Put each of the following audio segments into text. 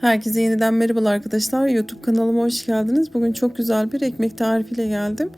Herkese yeniden merhabalar arkadaşlar. YouTube kanalıma hoş geldiniz. Bugün çok güzel bir ekmek tarifiyle geldim.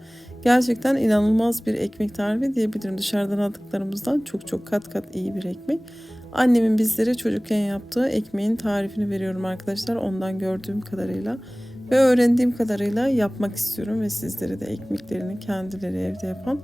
Gerçekten inanılmaz bir ekmek tarifi diyebilirim. Dışarıdan aldıklarımızdan çok çok kat kat iyi bir ekmek. Annemin bizlere çocukken yaptığı ekmeğin tarifini veriyorum arkadaşlar. Ondan gördüğüm kadarıyla ve öğrendiğim kadarıyla yapmak istiyorum ve sizlere de ekmeklerini kendileri evde yapan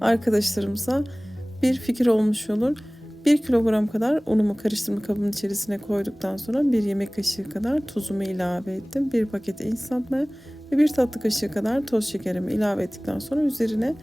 arkadaşlarımıza bir fikir olmuş olur. 1 kilogram kadar unumu karıştırma kabının içerisine koyduktan sonra 1 yemek kaşığı kadar tuzumu ilave ettim. 1 paket instant maya ve 1 tatlı kaşığı kadar toz şekerimi ilave ettikten sonra üzerine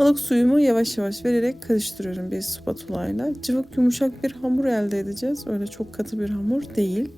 ılık suyumu yavaş yavaş vererek karıştırıyorum bir spatula ile. Cıvık yumuşak bir hamur elde edeceğiz. Öyle çok katı bir hamur değil.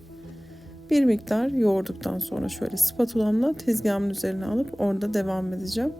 Bir miktar yoğurduktan sonra şöyle spatulamla tezgahımın üzerine alıp orada devam edeceğim.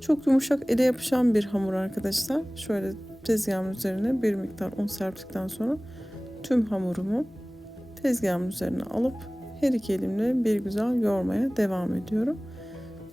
Çok yumuşak ele yapışan bir hamur arkadaşlar. Şöyle tezgahımın üzerine bir miktar un serptikten sonra tüm hamurumu tezgahımın üzerine alıp her iki elimle bir güzel yoğurmaya devam ediyorum.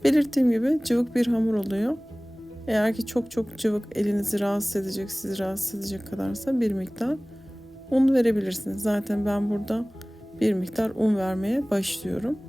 Belirttiğim gibi cıvık bir hamur oluyor. Eğer ki çok çok cıvık elinizi rahatsız edecek, sizi rahatsız edecek kadarsa bir miktar un verebilirsiniz. Zaten ben burada bir miktar un vermeye başlıyorum.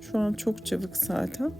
Şu an çok cıvık zaten.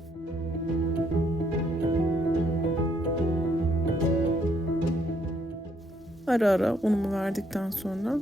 Ara ara unumu verdikten sonra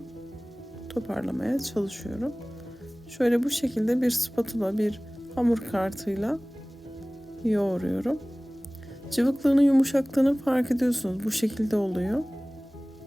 toparlamaya çalışıyorum. Şöyle bu şekilde bir spatula, bir hamur kartıyla yoğuruyorum. Cıvıklığını, yumuşaklığını fark ediyorsunuz. Bu şekilde oluyor.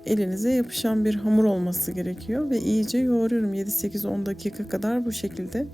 Elinize yapışan bir hamur olması gerekiyor ve iyice yoğuruyorum. 7-8-10 dakika kadar bu şekilde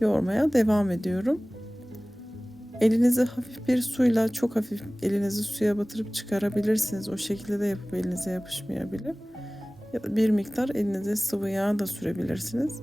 yoğurmaya devam ediyorum. Elinizi hafif bir suyla çok hafif elinizi suya batırıp çıkarabilirsiniz. O şekilde de yapıp elinize yapışmayabilir. Ya da bir miktar elinize sıvı yağ da sürebilirsiniz.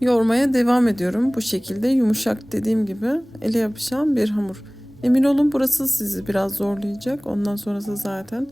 Yoğurmaya devam ediyorum. Bu şekilde yumuşak dediğim gibi ele yapışan bir hamur. Emin olun burası sizi biraz zorlayacak. Ondan sonrası zaten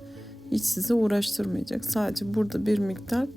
hiç sizi uğraştırmayacak. Sadece burada bir miktar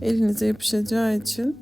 elinize yapışacağı için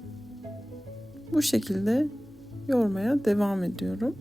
bu şekilde yoğurmaya devam ediyorum.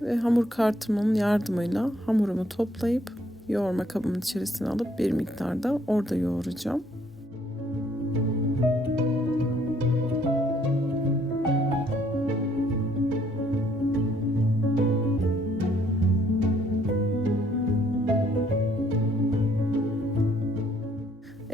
Ve hamur kartımın yardımıyla hamurumu toplayıp yoğurma kabımın içerisine alıp bir miktarda orada yoğuracağım.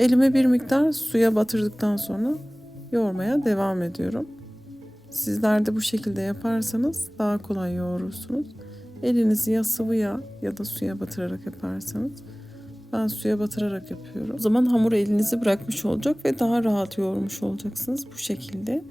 Elime bir miktar suya batırdıktan sonra yoğurmaya devam ediyorum. Sizler de bu şekilde yaparsanız daha kolay yoğurursunuz. Elinizi ya sıvıya ya da suya batırarak yaparsanız ben suya batırarak yapıyorum. O zaman hamur elinizi bırakmış olacak ve daha rahat yoğurmuş olacaksınız bu şekilde.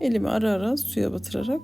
Elimi ara ara suya batırarak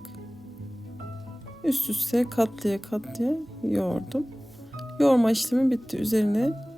üst üste katlaya katlaya yoğurdum. Yoğurma işlemi bitti. Üzerine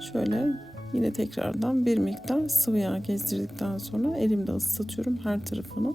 şöyle yine tekrardan bir miktar sıvı yağ gezdirdikten sonra elimde ıslatıyorum her tarafını.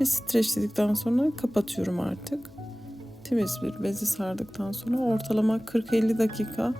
Ve streçledikten sonra kapatıyorum artık. Temiz bir bezi sardıktan sonra ortalama 40-50 dakika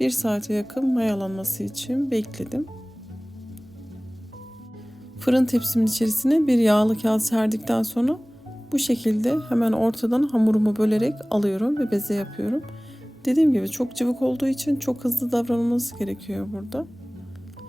1 saate yakın mayalanması için bekledim. Fırın tepsimin içerisine bir yağlı kağıt serdikten sonra bu şekilde hemen ortadan hamurumu bölerek alıyorum ve beze yapıyorum. Dediğim gibi çok cıvık olduğu için çok hızlı davranılması gerekiyor burada.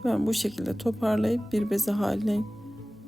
Ben bu şekilde toparlayıp bir beze haline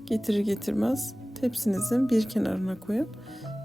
getirir getirmez tepsinizin bir kenarına koyun.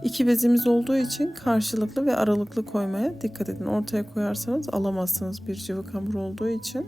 İki bezimiz olduğu için karşılıklı ve aralıklı koymaya dikkat edin. Ortaya koyarsanız alamazsınız bir cıvık hamur olduğu için.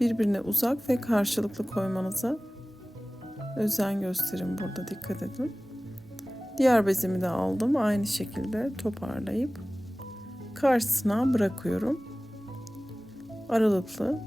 Birbirine uzak ve karşılıklı koymanıza özen gösterin burada dikkat edin. Diğer bezimi de aldım. Aynı şekilde toparlayıp karşısına bırakıyorum. Aralıklı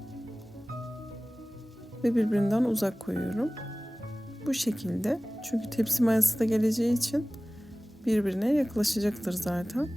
ve birbirinden uzak koyuyorum. Bu şekilde. Çünkü tepsi mayası da geleceği için birbirine yaklaşacaktır zaten.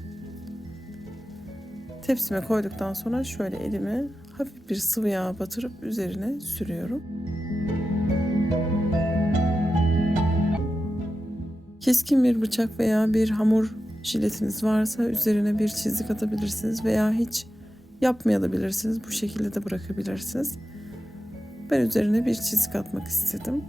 Tepsime koyduktan sonra şöyle elimi hafif bir sıvı yağ batırıp üzerine sürüyorum. Keskin bir bıçak veya bir hamur jiletiniz varsa üzerine bir çizik atabilirsiniz veya hiç yapmayabilirsiniz. Bu şekilde de bırakabilirsiniz. Ben üzerine bir çizik atmak istedim.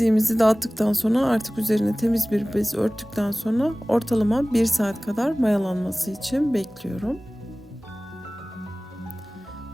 Çiziğimizi dağıttıktan sonra artık üzerine temiz bir bez örttükten sonra ortalama 1 saat kadar mayalanması için bekliyorum.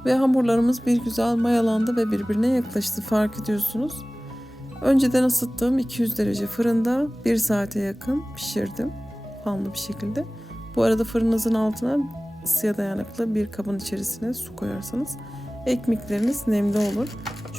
Ve hamurlarımız bir güzel mayalandı ve birbirine yaklaştı fark ediyorsunuz. Önceden ısıttığım 200 derece fırında 1 saate yakın pişirdim. Fanlı bir şekilde. Bu arada fırınınızın altına ısıya dayanıklı bir kabın içerisine su koyarsanız ekmekleriniz nemli olur.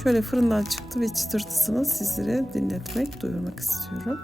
Şöyle fırından çıktı ve çıtırtısını sizlere dinletmek, duyurmak istiyorum.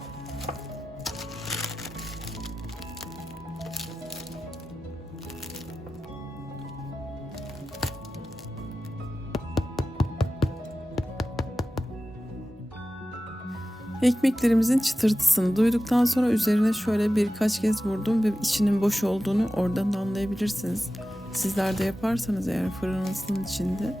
Ekmeklerimizin çıtırtısını duyduktan sonra üzerine şöyle birkaç kez vurdum ve içinin boş olduğunu oradan da anlayabilirsiniz. Sizler de yaparsanız eğer fırınınızın içinde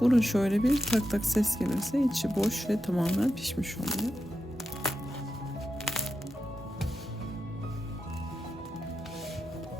vurun şöyle bir tak tak ses gelirse içi boş ve tamamen pişmiş oluyor.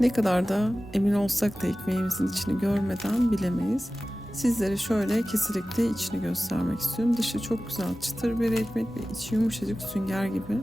Ne kadar da emin olsak da ekmeğimizin içini görmeden bilemeyiz. Sizlere şöyle keserek de içini göstermek istiyorum. Dışı çok güzel çıtır bir ekmek ve içi yumuşacık sünger gibi.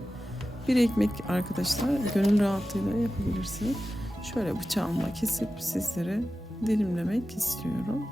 Bir ekmek arkadaşlar gönül rahatlığıyla yapabilirsiniz. Şöyle bıçağımla kesip sizlere dilimlemek istiyorum.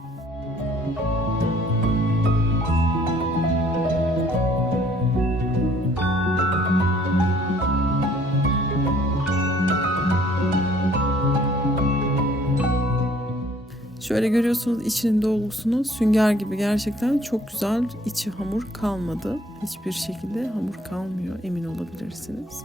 Şöyle görüyorsunuz içinin dolgusunu sünger gibi gerçekten çok güzel içi hamur kalmadı. Hiçbir şekilde hamur kalmıyor emin olabilirsiniz.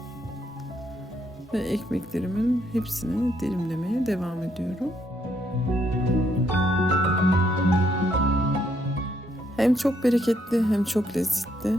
Ve ekmeklerimin hepsini dilimlemeye devam ediyorum. Hem çok bereketli hem çok lezzetli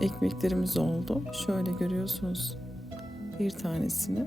ekmeklerimiz oldu. Şöyle görüyorsunuz bir tanesini.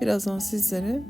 Birazdan sizlere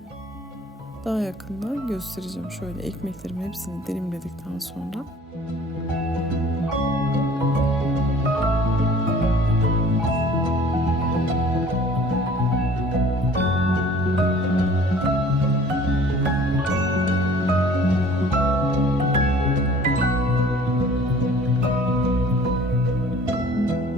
daha yakından göstereceğim. Şöyle ekmeklerimin hepsini dilimledikten sonra.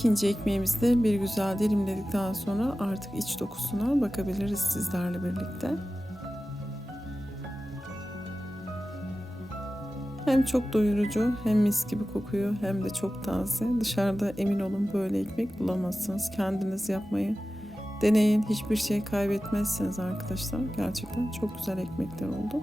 İkinci ekmeğimizi de bir güzel dilimledikten sonra artık iç dokusuna bakabiliriz sizlerle birlikte. Hem çok doyurucu hem mis gibi kokuyor hem de çok taze. Dışarıda emin olun böyle ekmek bulamazsınız. Kendiniz yapmayı deneyin. Hiçbir şey kaybetmezsiniz arkadaşlar. Gerçekten çok güzel ekmekler oldu.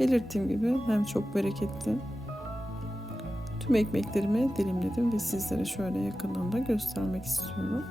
Belirttiğim gibi hem çok bereketli Tüm ekmeklerimi dilimledim ve sizlere şöyle yakından da göstermek istiyorum.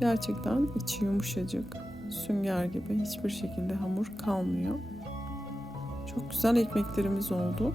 Gerçekten içi yumuşacık, sünger gibi hiçbir şekilde hamur kalmıyor. Çok güzel ekmeklerimiz oldu.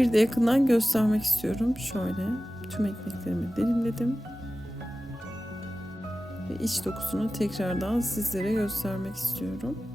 Bir de yakından göstermek istiyorum. Şöyle tüm ekmeklerimi dilimledim. Ve iç dokusunu tekrardan sizlere göstermek istiyorum.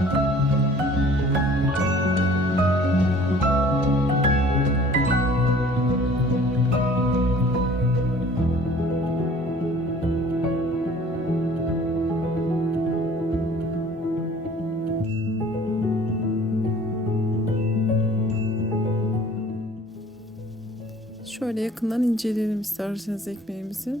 Şöyle yakından inceleyelim isterseniz ekmeğimizi.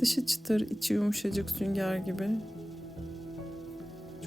Dışı çıtır, içi yumuşacık sünger gibi.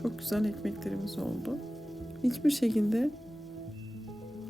Çok güzel ekmeklerimiz oldu. Hiçbir şekilde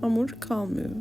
hamur kalmıyor.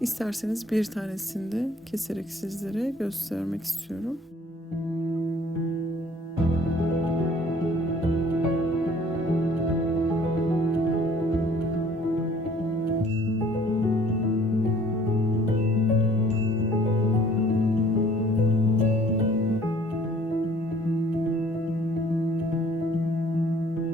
İsterseniz bir tanesini de keserek sizlere göstermek istiyorum.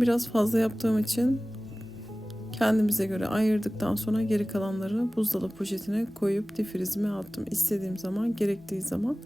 Biraz fazla yaptığım için kendimize göre ayırdıktan sonra geri kalanları buzdolabı poşetine koyup difrizime attım. İstediğim zaman, gerektiği zaman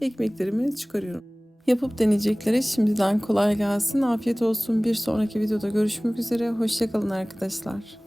ekmeklerimi çıkarıyorum. Yapıp deneyeceklere şimdiden kolay gelsin. Afiyet olsun. Bir sonraki videoda görüşmek üzere. Hoşçakalın arkadaşlar.